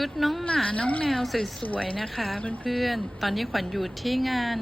ชุดน้องหมา น้องแมวสวยๆนะคะเพื่อนๆ ตอนนี้ขวัญอยู่ที่งาน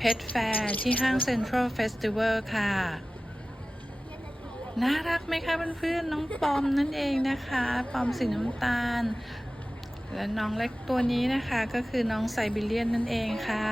Pet Fair ที่ห้าง Central Festival ค่ะ น่ารักไหมคะเพื่อนๆ น้องปอมนั่นเองนะคะ ปอมสีน้ำตาล และน้องเล็กตัวนี้นะคะก็คือน้องไซบีเรียนนั่นเองค่ะ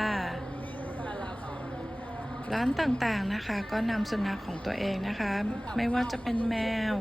ร้านต่างๆนะคะก็นำสุนัขของตัวเองนะคะ ไม่ว่าจะเป็นแมว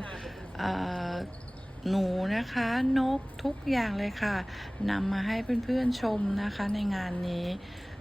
เอ่อ หนูนะคะ นกทุกอย่างเลยค่ะนำมาให้เพื่อนๆชมนะคะในงานนี้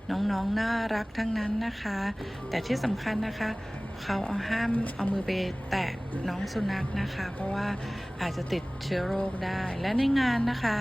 น้องๆ น่ารักทั้งนั้นนะคะ แต่ที่สำคัญนะคะ เขาเอาห้ามเอามือไปแตะน้องสุนัขนะคะ เพราะว่าอาจจะติดเชื้อโรคได้ และในงานนะคะ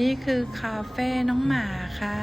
นี่คือคาเฟ่น้องหมาค่ะ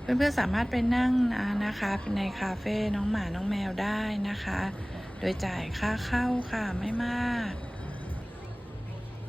เพื่อนๆ สามารถไปนั่งนะคะในคาเฟ่น้องหมาน้องแมวได้นะคะ โดยจ่ายค่าเข้าค่ะไม่มาก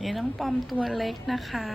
นี่น้องปอมตัวเล็กนะคะ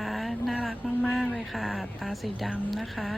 น่ารักมาก ๆ เลยค่ะ ตาสีดำนะคะ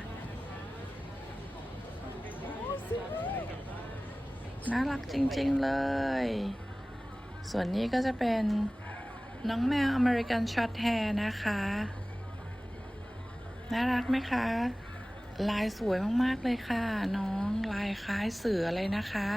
น่ารักจริง ๆ เลย ส่วนนี้ก็จะเป็นน้องแมวอเมริกันช็อตแฮร์นะคะ น่ารักไหมคะ ลายสวยมาก ๆ เลยค่ะ น้องลายคล้ายเสือเลยนะคะ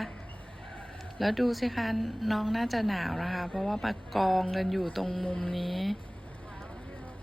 แล้วดูสิคะน้องน่าจะหนาวนะคะ เพราะว่ามากองกันอยู่ตรงมุมนี้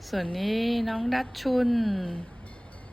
ส่วนนี้น้องดัชชุน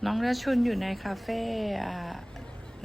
น้องดัชชุนอยู่ในคาเฟ่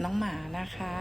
น้องหมานะคะ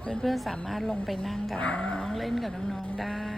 เพื่อนๆสามารถลงไปนั่งกับน้องๆเล่นกับน้องๆได้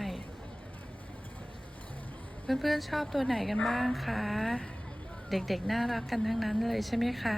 เพื่อนๆชอบตัวไหนกันบ้างคะ เด็กๆน่ารักกันทั้งนั้นเลยใช่ไหมคะ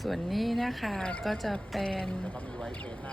ส่วนนี้นะคะก็จะเป็น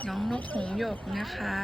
น้องนกหงหยกนะคะ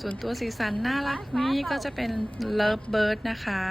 ส่วนตัวสีสันน่ารักนี้ก็จะเป็นเลิฟเบิร์ดนะคะ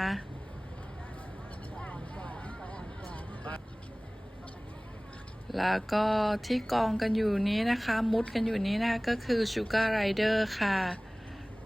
แล้วก็ที่กองกันอยู่นี้นะคะ มุดกันอยู่นี้นะคะก็คือ Sugar Rider ค่ะ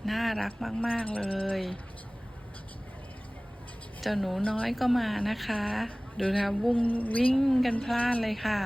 น่ารักมาก ๆ เลย จ้าหนูน้อยก็มานะคะ ดูนะวุ่งวิ่งกันพลานเลยค่ะ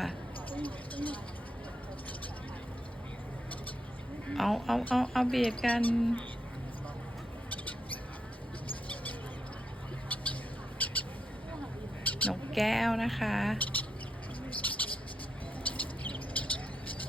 เอาเอาเอาเอาเบียดกัน นกแก้วนะคะ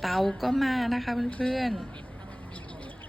เต่าก็มานะคะเพื่อน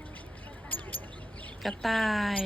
ๆกระต่าย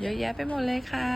เยอะแยะไปหมดเลยค่ะ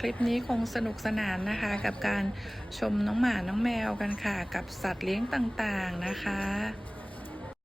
คลิปนี้คงสนุกสนานนะคะ กับการชมน้องหมาน้องแมวกันค่ะ กับสัตว์เลี้ยงต่างๆนะคะ